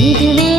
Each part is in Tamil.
你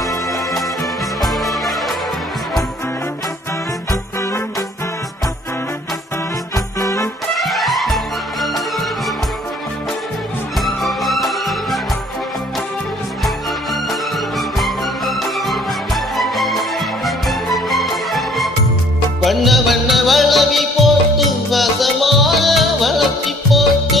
வண்ண வண்ண வளவி போட்டு வசமான வளர்த்தி போட்டு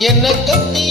என்ன கட்டி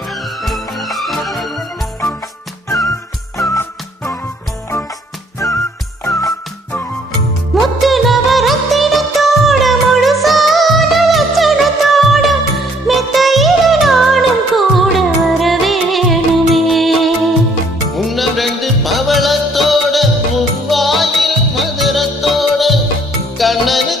Nana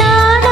தானே